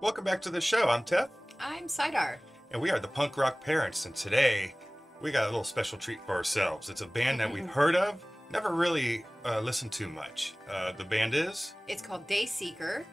Welcome back to the show. I'm Tef, I'm Sidar. and we are the Punk Rock Parents. And today, we got a little special treat for ourselves. It's a band that we've heard of, never really uh, listened to much. Uh, the band is. It's called Dayseeker,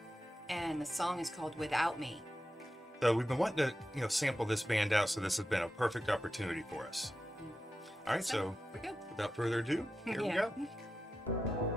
and the song is called Without Me. So we've been wanting to, you know, sample this band out. So this has been a perfect opportunity for us. All right. So go. without further ado, here we go.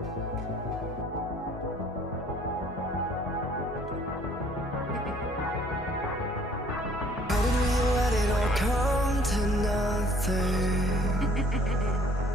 come to nothing?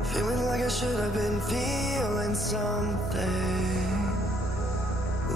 Feeling like I should have been feeling something.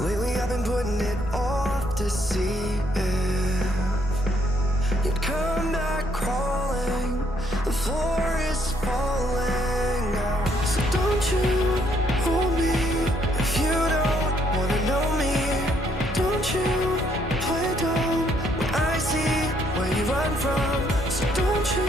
Lately I've been putting it off to see if you'd come back crawling. The floor where you run from. So don't you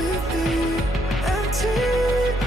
leave me empty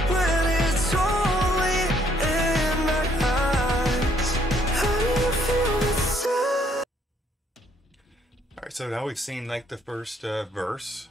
when it's only in my eyes. How do you feel inside? All right. So now we've seen like the first uh, verse.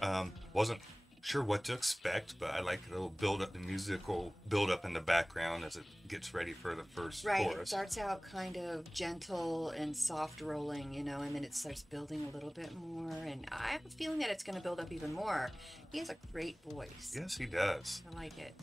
Um, wasn't sure what to expect, but I like the little build up, the musical build up in the background as it gets ready for the first Right. It starts out kind of gentle and soft rolling, you know, and then it starts building a little bit more. And I have a feeling that it's going to build up even more. He has a great voice. Yes, he does. I like it.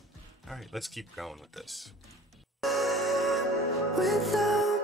All right, let's keep going with this. Without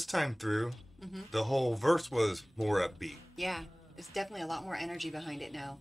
this time through, Mm-hmm. the whole verse was more upbeat. Yeah. There's definitely a lot more energy behind it now.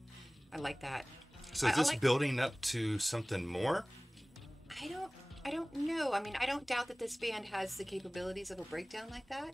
I like that. So is I this like- building up to something more? I don't I don't know. I mean, I don't doubt that this band has the capabilities of a breakdown like that,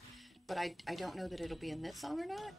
but I I don't know that it'll be in this song or not.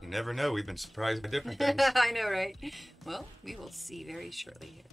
You never know. We've been surprised by different things. I know, right? Well, we will see very shortly here.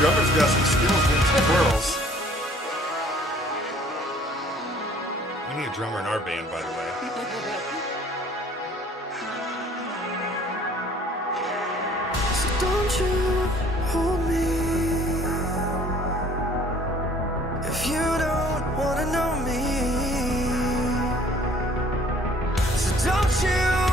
Drummer's got some skills doing some twirls. We need a drummer in our band, by the way.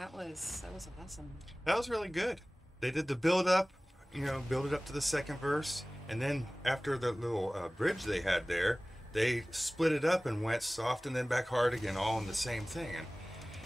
That was that was awesome. That was really good. They did the build up, you know, build it up to the second verse, and then after the little uh, bridge they had there, they split it up and went soft and then back hard again, all in the same thing. And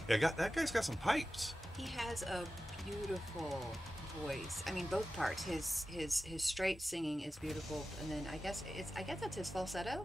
yeah, got that guy's got some pipes. He has a beautiful voice. I mean, both parts. His his his straight singing is beautiful, and then I guess it's I guess that's his falsetto.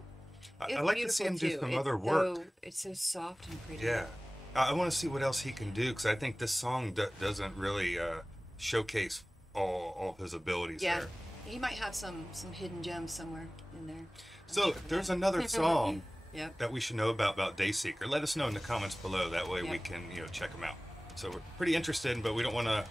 I, It's I like to see him do too. some It's other work. So, it's so soft and pretty. Yeah, I, want to see what else he can do because I think this song do- doesn't really uh, showcase all all of his abilities Yeah. there. He might have some some hidden gems somewhere in there. So there's another song Yep. that we should know about about Dayseeker. Let us know in the comments below. That way we can you know check them out. So we're pretty interested, but we don't want to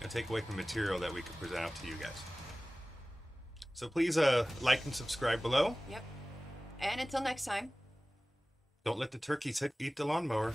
you know, take away from material that we could present out to you guys. So please uh, like and subscribe below. Yep. And until next time. Don't let the turkeys hit, eat the lawnmower.